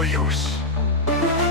боюсь.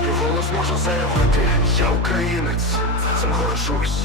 І голос можу заявити, я українець, цим горжусь.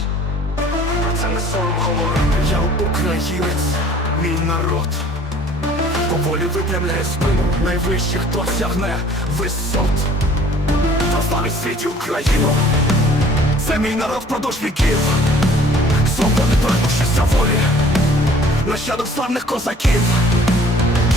Про це не сором говорити. Я українець, мій народ. Поволі випрямляє спину, найвищий, хто сягне висот. Та славить світі Україну. Це мій народ впродовж віків. Свободи передушися волі. Нащадок славних козаків.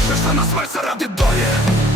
Пішли на смерть заради долі.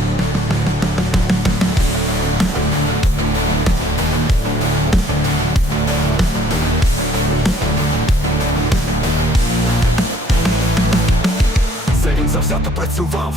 Завзято працював,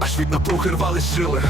аж від напруги рвали жили.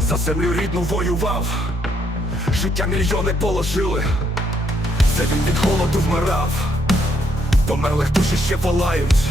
За землю рідну воював, життя мільйони положили. Це він від голоду вмирав, померлих душі ще волають,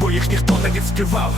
бо їх ніхто не відспівав.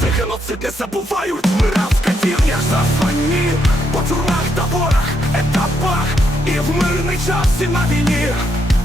Це геноцид не забувають, вмирав в катівнях заслані, по тюрмах, таборах, етапах, і в мирний час і на війні.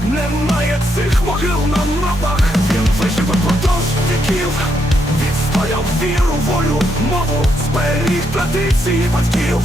Немає цих могил на волю, мову, зберіг традиції батьків,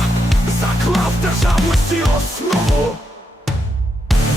заклав державності основу.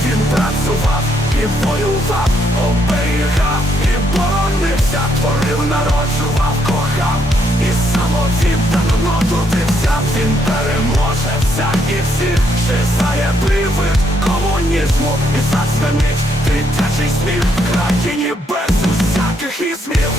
Він працював і воював, оберігав і боронився, творив, народжував, кохав і самовіддано трудився. Він переможе всяк і всіх, Шизає привид комунізму і зазвенить дитячий сміх країні без усяких ізмів.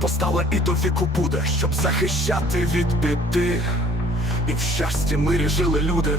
Постала і до віку буде, щоб захищати від біди. І в щасті мирі жили люди.